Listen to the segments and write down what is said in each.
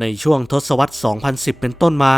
ในช่วงทศวรรษ 2010 เป็นต้นมา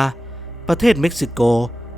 ประเทศเม็กซิโก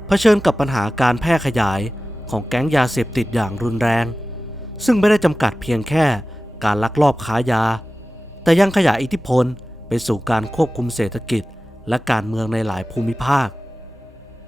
เผชิญกับปัญหาการแพร่ขยายของแก๊งยาเสพติดอย่างรุนแรง ซึ่งไม่ได้จำกัดเพียงแค่การลักลอบค้ายา แต่ยังขยายอิทธิพลไปสู่การควบคุมเศรษฐกิจและการเมืองในหลายภูมิภาค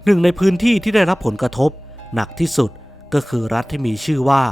หนึ่งในพื้นที่ที่ได้รับผลกระทบหนักที่สุดก็คือรัฐที่มีชื่อว่า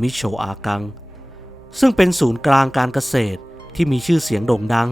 มิโชอากัง ซึ่งเป็นศูนย์กลางการเกษตรที่มีชื่อเสียงโด่งดัง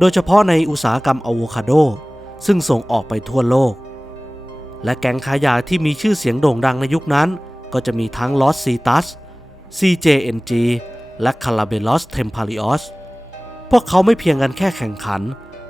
โดยเฉพาะในอุตสาหกรรมอะโวคาโด ซึ่งส่งออกไปทั่วโลก และแก๊งค้ายาที่มีชื่อเสียงโด่งดังในยุคนั้น ก็จะมีทั้งลอสซีตัส CJNG และคาราเบลอสเทมพาริออสพวกเขาไม่เพียงกันแค่แข่งขัน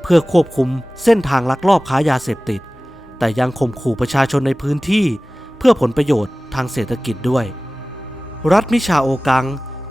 เพื่อควบคุมเส้นทางลักลอบค้ายาเสพติด แต่ยังข่มขู่ประชาชนในพื้นที่ เพื่อผลประโยชน์ทางเศรษฐกิจด้วย รัฐมิชาโอกัง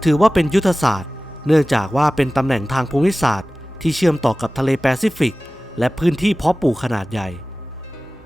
ถือว่าเป็นยุทธศาสตร์ เนื่องจากว่าเป็นตำแหน่งทางภูมิศาสตร์ ที่เชื่อมต่อกับทะเลแปซิฟิก และพื้นที่เพาะปลูกขนาดใหญ่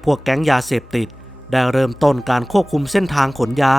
พวกแก๊งยาเสพติดได้เริ่มต้นการควบคุมเส้นทางขนยา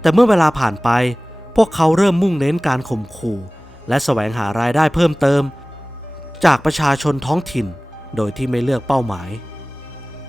แต่เมื่อเวลาผ่านไป พวกเขาเริ่มมุ่งเน้นการข่มขู่ และแสวงหารายได้เพิ่มเติม จากประชาชนท้องถิ่น โดยที่ไม่เลือกเป้าหมาย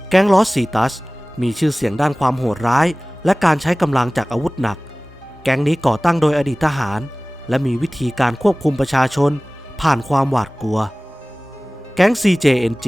แก๊งลอสซีตัสมีชื่อเสียงด้านความโหดร้าย และการใช้กำลังจากอาวุธหนัก แก๊งนี้ก่อตั้งโดยอดีตทหาร และมีวิธีการควบคุมประชาชน ผ่านความหวาดกลัว แก๊ง CJNG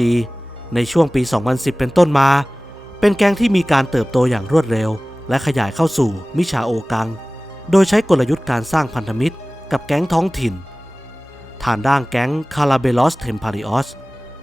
ในช่วงปี 2010 เป็นต้นมา เป็นแก๊งที่มีการเติบโตอย่างรวดเร็ว และขยายเข้าสู่มิชาโอกัง โดยใช้กลยุทธ์การสร้างพันธมิตร กับแก๊งท้องถิ่น ฐานด้านแก๊งคาราเบลอสเทมพาริออส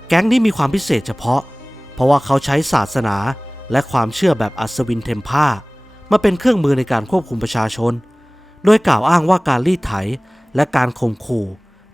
แก๊งนี้มีความพิเศษเฉพาะ เพราะว่าเขาใช้ศาสนาและความเชื่อแบบอัศวินเทมพามาเป็นเครื่องมือในการควบคุมประชาชน โดยกล่าวอ้างว่าการรีดไถและการข่มขู่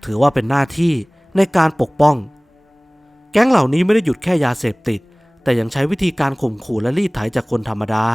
ถือว่าเป็นหน้าที่ในการปกป้อง แก๊งเหล่านี้ไม่ได้หยุดแค่ยาเสพติด แต่ยังใช้วิธีการข่มขู่และรีดไถจากคนธรรมดา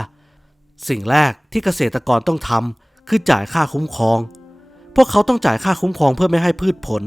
สิ่งแรกที่เกษตรกรต้องทำคือจ่ายค่าคุ้มครอง พวกเขาต้องจ่ายค่าคุ้มครองเพื่อไม่ให้พืชผล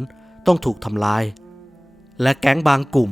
ต้องถูกทำลาย และแก๊งบางกลุ่ม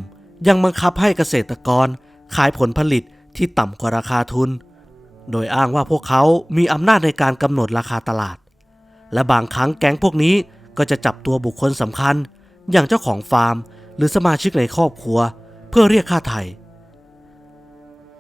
ยังบังคับให้เกษตรกรขายผลผลิตที่ต่ำกว่าราคาทุน โดยอ้างว่าพวกเขามีอำนาจในการกำหนดราคาตลาด และบางครั้งแก๊งพวกนี้ ก็จะจับตัวบุคคลสำคัญ อย่างเจ้าของฟาร์ม หรือสมาชิกในครอบครัว เพื่อเรียกค่าไถ่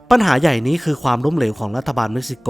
ปัญหาใหญ่นี้คือความล้มเหลวของรัฐบาลเม็กซิโก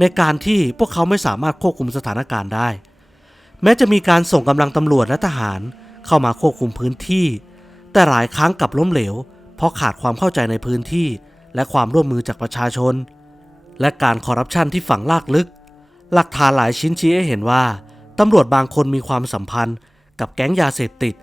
ในการที่พวกเขาไม่สามารถควบคุมสถานการณ์ได้ แม้จะมีการส่งกำลังตำรวจและทหารเข้ามาควบคุมพื้นที่ แต่หลายครั้งกลับล้มเหลว เพราะขาดความเข้าใจในพื้นที่ และความร่วมมือจากประชาชน และการคอร์รัปชันที่ฝังลากลึก หลักฐานหลายชิ้นชี้ให้เห็นว่า ตำรวจบางคนมีความสัมพันธ์กับแก๊งยาเสพติด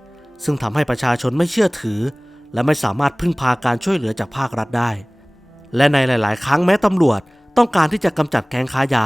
ซึ่งทำให้ประชาชนไม่เชื่อถือ และไม่สามารถพึ่งพาการช่วยเหลือจากภาครัฐได้ และในหลาย ๆ ครั้งแม้ตำรวจต้องการที่จะกำจัดแก๊งค้ายา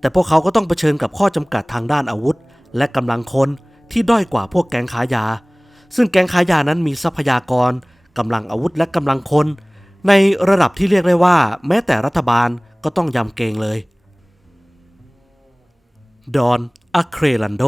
แต่พวกเขาก็ต้องเผชิญกับข้อจำกัดทางด้านอาวุธ และกำลังคนที่ด้อยกว่าพวกแก๊งค้ายา ซึ่งแก๊งค้ายานั้นมีทรัพยากรกำลังอาวุธและกำลังคน ในระดับที่เรียกได้ว่า แม้แต่รัฐบาลก็ต้องยำเกรงเลย ดอน อะเครลันโด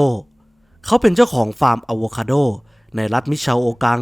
เขาเป็นเจ้าของฟาร์มอะโวคาโด ในรัฐมิชาโอกัง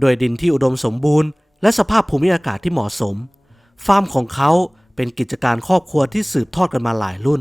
โดยดินที่อุดมสมบูรณ์ และสภาพภูมิอากาศที่เหมาะสม ฟาร์มของเขาเป็นกิจการครอบครัวที่สืบทอดกันมาหลายรุ่น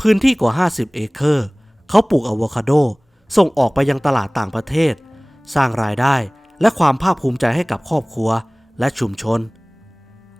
พื้นที่กว่า 50 เอเคอร์ เขาปลูกอะโวคาโด ส่งออกไปยังตลาดต่างประเทศ สร้างรายได้และความภาคภูมิใจให้กับครอบครัวและชุมชน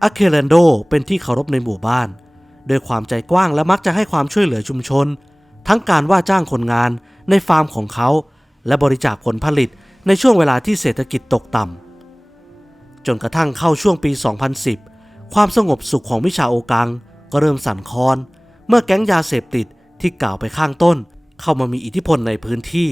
อะเคเรนโดเป็นที่เคารพในหมู่บ้าน โดยความใจกว้างและมักจะให้ความช่วยเหลือชุมชน ทั้งการว่าจ้างคนงานในฟาร์มของเขา และบริจาคผลผลิตในช่วงเวลาที่เศรษฐกิจตกต่ำจนกระทั่งเข้าช่วงปี 2010 ความสงบสุขของมิชาโอกัง ก็เริ่มสั่นคลอน เมื่อแก๊งยาเสพติดที่กล่าวไปข้างต้น เข้ามามีอิทธิพลในพื้นที่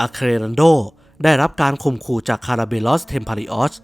อะเคเรนโดได้รับการข่มขู่จากคาราเบลอสเทมพาริออส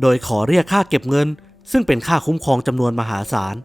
โดยขอเรียกค่าเก็บเงิน ซึ่งเป็นค่าคุ้มครองจำนวนมหาศาล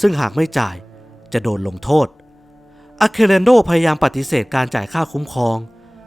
ซึ่งหากไม่จ่ายจะโดนลงโทษ อะเคเรนโดพยายามปฏิเสธการจ่ายค่าคุ้มครอง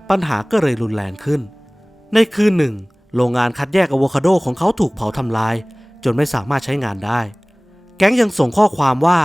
ปัญหาก็เลยรุนแรงขึ้น ในคืนหนึ่ง โรงงานคัดแยกอะโวคาโดของเขาถูกเผาทำลาย จนไม่สามารถใช้งานได้ แก๊งยังส่งข้อความว่า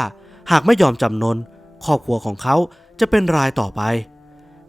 หากไม่ยอมจำนน ครอบครัวของเขาจะเป็นรายต่อไป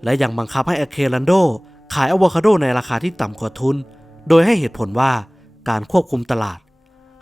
และยังบังคับให้อะเคเรนโด ขายอะโวคาโดในราคาที่ต่ำกว่าทุน โดยให้เหตุผลว่าการควบคุมตลาด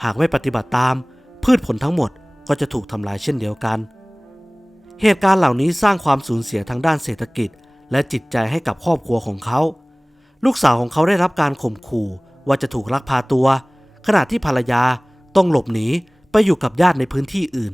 หากไม่ปฏิบัติตาม พืชผลทั้งหมดก็จะถูกทำลายเช่นเดียวกันเเหตุการณ์เหล่านี้สร้างความสูญเสียทางด้านเศรษฐกิจ และจิตใจให้กับครอบครัวของเขา ลูกสาวของเขาได้รับการข่มขู่ว่าจะถูกลักพาตัว ขณะที่ภรรยาต้องหลบหนีไปอยู่กับญาติในพื้นที่อื่น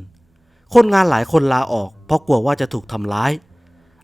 คนงานหลายคนลาออก เพราะกลัวว่าจะถูกทำร้าย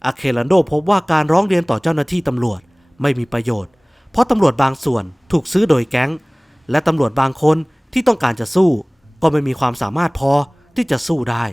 อาเคลันโดพบว่าการร้องเรียนต่อเจ้าหน้าที่ตำรวจไม่มีประโยชน์ เพราะตำรวจบางส่วนถูกซื้อโดยแก๊ง และตำรวจบางคนที่ต้องการจะสู้ ก็ไม่มีความสามารถพอที่จะสู้ได้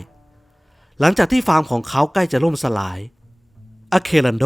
หลังจากที่ฟาร์มของเขาใกล้จะล่มสลายอเคลันโด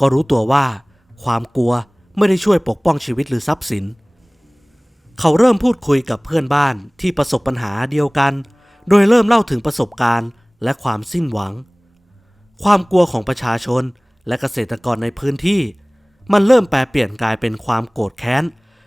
ก็รู้ตัวว่า ความกลัวไม่ได้ช่วยปกป้องชีวิตหรือทรัพย์สิน เขาเริ่มพูดคุยกับเพื่อนบ้านที่ประสบปัญหาเดียวกัน โดยเริ่มเล่าถึงประสบการณ์และความสิ้นหวัง ความกลัวของประชาชนและเกษตรกรในพื้นที่ มันเริ่มแปลเปลี่ยนกลายเป็นความโกรธแค้น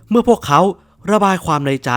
เมื่อพวกเขาระบายความในใจ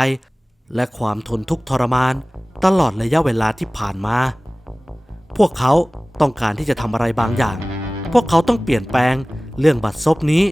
และความทนทุกข์ทรมาน ตลอดระยะเวลาที่ผ่านมา พวกเขาต้องการที่จะทำอะไรบางอย่าง พวกเขาต้องเปลี่ยนแปลงเรื่องบัตรซบนี้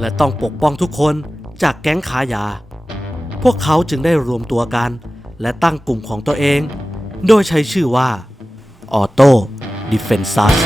และต้องปกป้องทุกคนจากแก๊งขายา พวกเขาจึงได้รวมตัวกัน และตั้งกลุ่มของตัวเอง โดยใช้ชื่อว่า Auto Defensas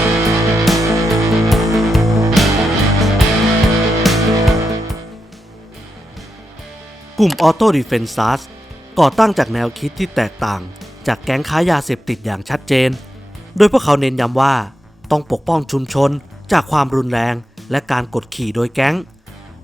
กลุ่ม Auto Defensas ก่อตั้งจากแนวคิดที่แตกต่างจากแก๊งค้ายาเสพติดอย่างชัดเจน โดยพวกเขาเน้นย้ำว่า ต้องปกป้องชุมชนจากความรุนแรง และการกดขี่โดยแก๊ง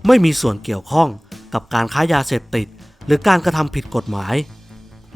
ไม่มีส่วนเกี่ยวข้องกับการค้ายาเสพติด หรือการกระทำผิดกฎหมาย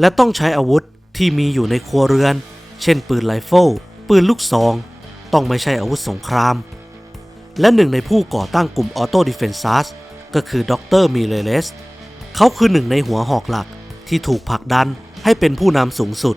และต้องใช้อาวุธที่มีอยู่ในครัวเรือน เช่น ปืนไรเฟิลปืนลูกซอง ต้องไม่ใช่อาวุธสงคราม และหนึ่งในผู้ก่อตั้งกลุ่ม Auto Defensas ก็คือดรมิเลเลสเขาคือหนึ่งในหัวหอกหลักที่ถูกผลักดันให้เป็นผู้นำสูงสุด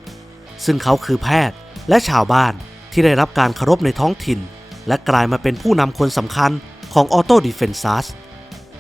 ซึ่งเขาคือแพทย์ และชาวบ้านที่ได้รับการเคารพในท้องถิ่น และกลายมาเป็นผู้นำคนสำคัญของ Auto Defensas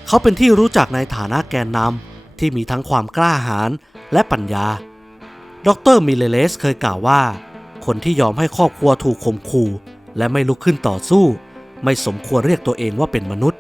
เขาเป็นที่รู้จักในฐานะแกนนำที่มีทั้งความกล้าหาญและปัญญา ดรมิเลเลสเคยกล่าวว่า คนที่ยอมให้ครอบครัวถูกข่มขู่และไม่ลุกขึ้นต่อสู้ ไม่สมควรเรียกตัวเองว่าเป็นมนุษย์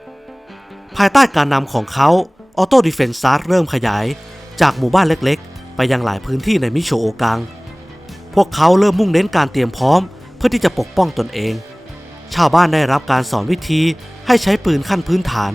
ภายใต้การนำของเขาออโต้ดิเฟนซัสเริ่มขยาย จากหมู่บ้านเล็กๆ ไปยังหลายพื้นที่ในมิโชโอกัง พวกเขาเริ่มมุ่งเน้นการเตรียมพร้อม เพื่อที่จะปกป้องตนเอง ชาวบ้านได้รับการสอนวิธีให้ใช้ปืนขั้นพื้นฐาน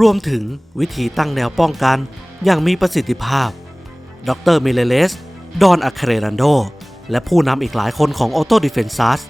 รวมถึงวิธีตั้งแนวป้องกันอย่างมีประสิทธิภาพ ดรมิเลเลส ดอนอะเคเรรันโด และผู้นำอีกหลายคนของ Auto Defensas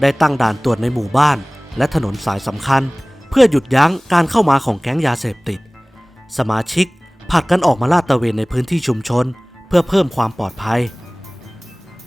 ได้ตั้งด่านตรวจในหมู่บ้าน และถนนสายสำคัญ เพื่อหยุดยั้งการเข้ามาของแก๊งยาเสพติด สมาชิกผัดกันออกมาลาดตระเวนในพื้นที่ชุมชน เพื่อเพิ่มความปลอดภัย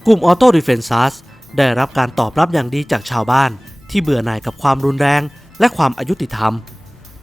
กลุ่ม Auto Defensas ได้รับการตอบรับอย่างดีจากชาวบ้าน ที่เบื่อหน่ายกับความรุนแรงและความอายุติธรรม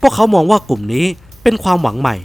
พวกเขามองว่ากลุ่มนี้เป็นความหวังใหม่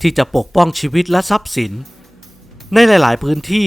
ที่จะปกป้องชีวิตและทรัพย์สิน ในหลาย ๆ พื้นที่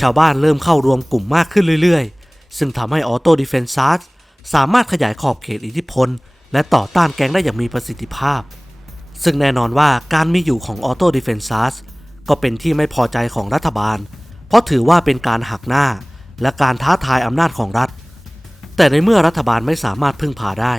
ชาวบ้านเริ่มเข้ารวมกลุ่มมากขึ้นเรื่อย ๆ ซึ่งทำให้ออโต้ดิเฟนซัสสามารถขยายขอบเขตอิทธิพล และต่อต้านแก๊งได้อย่างมีประสิทธิภาพ ซึ่งแน่นอนว่าการมีอยู่ของออโต้ดิเฟนซัสก็เป็นที่ไม่พอใจของรัฐบาล เพราะถือว่าเป็นการหักหน้าและการท้าทายอำนาจของรัฐ แต่ในเมื่อรัฐบาลไม่สามารถพึ่งพาได้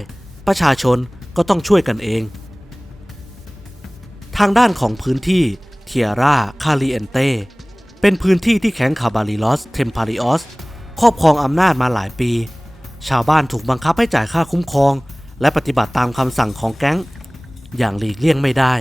ประชาชนก็ต้องช่วยกันเอง ทางด้านของพื้นที่เทียร่าคาลิเอนเตเป็นพื้นที่ที่แข็งคาบาลิลอสเทมพาริออสครอบครองอำนาจมาหลายปี ชาวบ้านถูกบังคับให้จ่ายค่าคุ้มครอง และปฏิบัติตามคำสั่งของแก๊ง อย่างหลีกเลี่ยงไม่ได้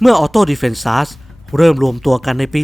เมื่อออโต้ดิเฟนซัสเริ่มรวมตัวกันในปี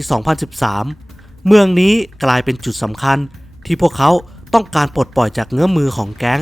2013 เมืองนี้กลายเป็นจุดสำคัญที่พวกเขาต้องการปลดปล่อยจากเงื้อมือของแก๊ง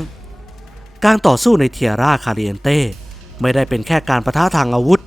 การต่อสู้ในเทียร่าคาริเอนเต้ไม่ได้เป็นแค่การประทะทางอาวุธ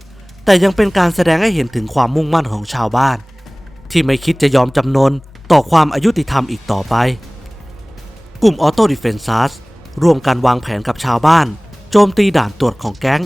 แต่ยังเป็นการแสดงให้เห็นถึงความมุ่งมั่นของชาวบ้าน ที่ไม่คิดจะยอมจำนนต่อความอายุติธรรมอีกต่อไป กลุ่มออโต้ดิเฟนซัสร่วมกันวางแผนกับชาวบ้าน โจมตีด่านตรวจของแก๊ง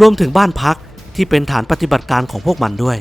รวมถึงบ้านพักที่เป็นฐานปฏิบัติการของพวกมันด้วย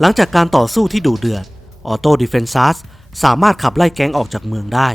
หลังจากการต่อสู้ที่ดุเดือด ออโต้ดิเฟนซัสสามารถขับไล่แก๊งออกจากเมืองได้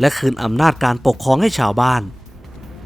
และคืนอำนาจการปกครองให้ชาวบ้าน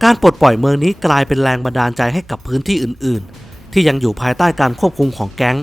การปลดปล่อยเมืองนี้กลายเป็นแรงบันดาลใจให้กับพื้นที่อื่น ๆ ที่ยังอยู่ภายใต้การควบคุมของแก๊ง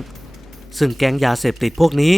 ซึ่งแก๊งยาเสพติดพวกนี้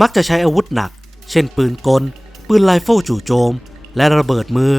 มักจะใช้อาวุธหนัก เช่นปืนกล ปืนไรเฟิลจู่โจม และระเบิดมือ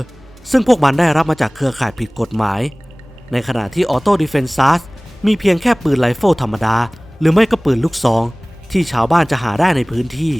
ซึ่งพวกมันได้รับมาจากเครือข่ายผิดกฎหมาย ในขณะที่ออโต้ดิเฟนซัสมีเพียงแค่ปืนไรเฟิลธรรมดา หรือไม่ก็ปืนลูกซอง ที่ชาวบ้านจะหาได้ในพื้นที่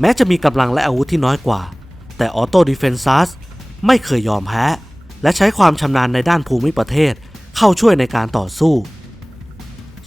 แม้จะมีกำลังและอาวุธที่น้อยกว่า แต่ออโต้ดิเฟนซัสไม่เคยยอมแพ้ และใช้ความชำนาญในด้านภูมิประเทศเข้าช่วยในการต่อสู้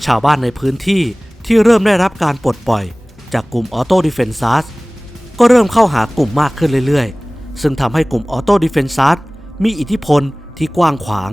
ชาวบ้านในพื้นที่ที่เริ่มได้รับการปลดปล่อย จากกลุ่มออโต้ดิเฟนซัสก็เริ่มเข้าหากลุ่มมากขึ้นเรื่อยๆ ซึ่งทำให้กลุ่มออโต้ดิเฟนซัสมีอิทธิพลที่กว้างขวาง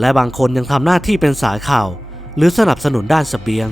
และบางคนยังทำหน้าที่เป็นสายข่าว หรือสนับสนุนด้านสเสบียง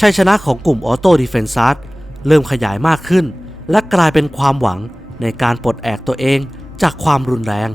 ชัยชนะของกลุ่มออโต้ดิเฟนซัสเริ่มขยายมากขึ้น และกลายเป็นความหวังในการปลดแอกตัวเองจากความรุนแรง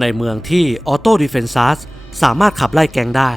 ในเมืองที่ออโต้ดิเฟนซัสสามารถขับไล่แกงได้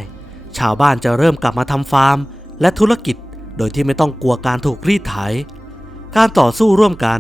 ชาวบ้านจะเริ่มกลับมาทำฟาร์ม และธุรกิจโดยที่ไม่ต้องกลัวการถูกรีดไถ การต่อสู้ร่วมกัน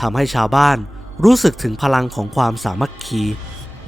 ทำให้ชาวบ้านรู้สึกถึงพลังของความสามัคคี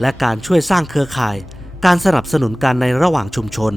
และการช่วยสร้างเครือข่าย การสนับสนุนกันในระหว่างชุมชน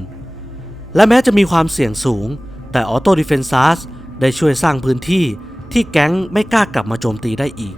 และแม้จะมีความเสี่ยงสูง แต่ออโต้ดิเฟนซัสได้ช่วยสร้างพื้นที่ที่แก๊งไม่กล้ากลับมาโจมตีได้อีก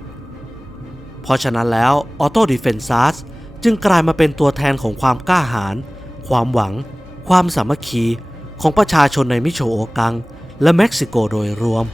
เพราะฉะนั้นแล้วออโต้ดิเฟนซัสจึงกลายมาเป็นตัวแทนของความกล้าหาญความหวัง ความสามัคคีของประชาชนในมิโชโอกัง และเม็กซิโกโดยรวม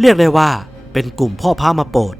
เรียกได้ว่าเป็นกลุ่มพ่อพามาโปรด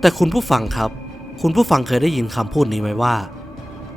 แต่คุณผู้ฟังครับ คุณผู้ฟังเคยได้ยินคำพูดนี้ไหมว่า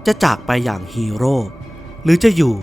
จะจากไปอย่างฮีโร่หรือจะอยู่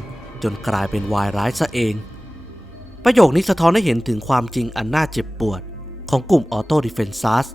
นกลายเป็นวายร้ายซะเอง ประโยคนี้สะท้อนให้เห็นถึงความจริงอันน่าเจ็บปวด ของกลุ่มออโต้ดิเฟนซัส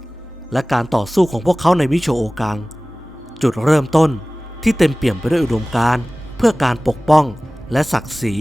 และการต่อสู้ของพวกเขาในมิโชโอกัง จุดเริ่มต้นที่เต็มเปี่ยมไปด้วยอุดมการณ์เพื่อการปกป้องและศักดิ์ศรี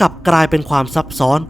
กลับกลายเป็นความซับซ้อน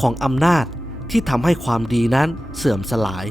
ของอำนาจที่ทำให้ความดีนั้นเสื่อมสลาย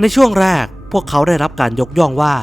ในช่วงแรกพวกเขาได้รับการยกย่องว่า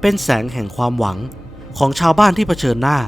เป็นแสงแห่งความหวังของชาวบ้านที่เผชิญหน้า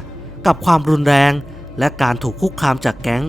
กับความรุนแรง และการถูกคุกคามจากแก๊ง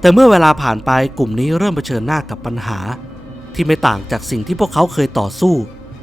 แต่เมื่อเวลาผ่านไปกลุ่มนี้เริ่มเผชิญหน้ากับปัญหา ที่ไม่ต่างจากสิ่งที่พวกเขาเคยต่อสู้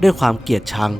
ด้วยความเกลียดชัง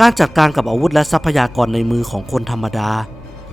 การจัดการกับอาวุธและทรัพยากรในมือของคนธรรมดา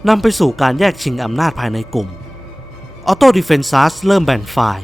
นำไปสู่การแยกชิงอำนาจภายในกลุ่ม ออโต้ดิเฟนซัสเริ่มแบ่งฝ่าย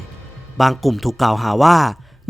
บางกลุ่มถูกกล่าวหาว่า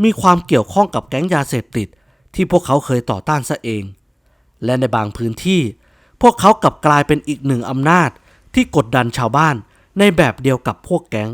มีความเกี่ยวข้องกับแก๊งยาเสพติด ที่พวกเขาเคยต่อต้านซะเอง และในบางพื้นที่ พวกเขากลับกลายเป็นอีกหนึ่งอำนาจที่กดดันชาวบ้านในแบบเดียวกับพวกแก๊ง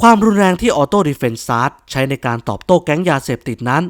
ความรุนแรงที่ออโต้ดิเฟนซัสใช้ในการตอบโต้แก๊งยาเสพติดนั้น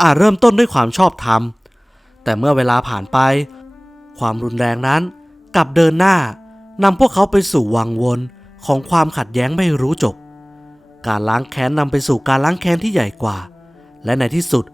อาจเริ่มต้นด้วยความชอบธรรม แต่เมื่อเวลาผ่านไป ความรุนแรงนั้นกลับเดินหน้านำพวกเขาไปสู่วังวนของความขัดแย้งไม่รู้จบ การล้างแค้นนำไปสู่การล้างแค้นที่ใหญ่กว่า และในที่สุด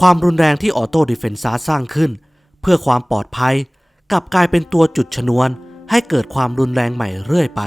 ความรุนแรงที่ออโต้ดิเฟนซ่าสร้างขึ้น พื่อความปลอดภัยกลับกลายเป็นตัวจุดชนวนให้เกิดความรุนแรงใหม่เรื่อยไป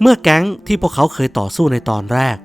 เมื่อแก๊งที่พวกเขาเคยต่อสู้ในตอนแรก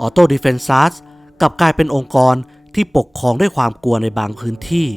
ออโต้ดิเฟนซัสกลับกลายเป็นองค์กรที่ปกครองด้วยความกลัวในบางพื้นที่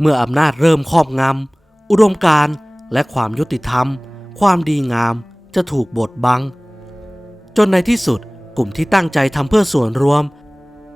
เมื่ออำนาจเริ่มครอบงำอุดมการและความยุติธรรม ความดีงามจะถูกบดบัง จนในที่สุดกลุ่มที่ตั้งใจทำเพื่อส่วนรวม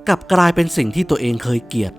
กลับกลายเป็นสิ่งที่ตัวเองเคยเกลียด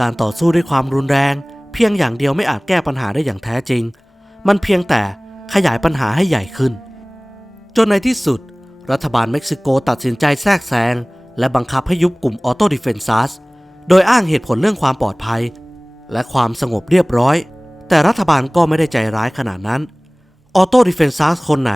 การต่อสู้ด้วยความรุนแรง เพียงอย่างเดียวไม่อาจแก้ปัญหาได้อย่างแท้จริง มันเพียงแต่ขยายปัญหาให้ใหญ่ขึ้น จนในที่สุด รัฐบาลเม็กซิโกตัดสินใจแทรกแซงและบังคับให้ยุบกลุ่มออโตดิเฟนซัสโดยอ้างเหตุผลเรื่องความปลอดภัย และความสงบเรียบร้อย แต่รัฐบาลก็ไม่ได้ใจร้ายขนาดนั้นออโตดิเฟนซัสคนไหน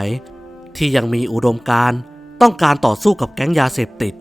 ที่ยังมีอุดมการต้องการต่อสู้กับแก๊งยาเสพติด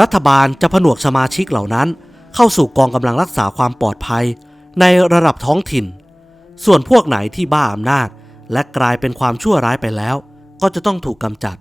รัฐบาลจะผนวกสมาชิกเหล่านั้น เข้าสู่กองกำลังรักษาความปลอดภัย ในระดับท้องถิ่น ส่วนพวกไหนที่บ้าอำนาจ และกลายเป็นความชั่วร้ายไปแล้ว ก็จะต้องถูกกำจัด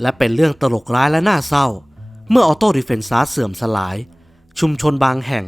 และเป็นเรื่องตลกร้ายและน่าเศร้า เมื่อออโต้ดิเฟนซัสเสื่อมสลาย ชุมชนบางแห่ง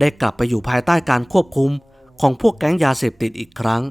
ได้กลับไปอยู่ภายใต้การควบคุมของพวกแก๊งยาเสพติดอีกครั้ง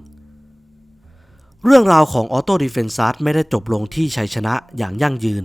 เรื่องราวของออโต้ดิเฟนซัสไม่ได้จบลงที่ชัยชนะอย่างยั่งยืน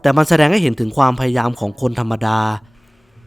แต่มันแสดงให้เห็นถึงความพยายามของคนธรรมดา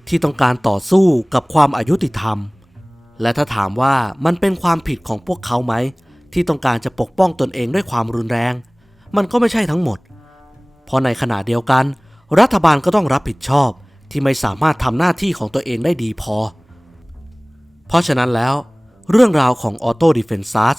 ที่ต้องการต่อสู้กับความอายุติธรรม และถ้าถามว่ามันเป็นความผิดของพวกเขาไหม ที่ต้องการจะปกป้องตนเองด้วยความรุนแรง มันก็ไม่ใช่ทั้งหมด เพราะในขณะเดียวกัน รัฐบาลก็ต้องรับผิดชอบที่ไม่สามารถทำหน้าที่ของตัวเองได้ดีพอ เพราะฉะนั้นแล้ว เรื่องราวของออโต้ดิเฟนซัส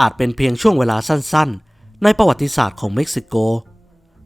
อาจเป็นเพียงช่วงเวลาสั้นๆ ในประวัติศาสตร์ของเม็กซิโก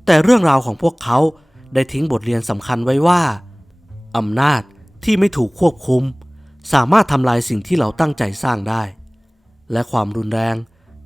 แต่เรื่องราวของพวกเขาได้ทิ้งบทเรียนสำคัญไว้ว่า อำนาจที่ไม่ถูกควบคุม สามารถทำลายสิ่งที่เราตั้งใจสร้างได้ และความรุนแรง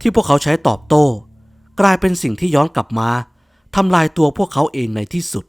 ที่พวกเขาใช้ตอบโต้ กลายเป็นสิ่งที่ย้อนกลับมาทำลายตัวพวกเขาเองในที่สุด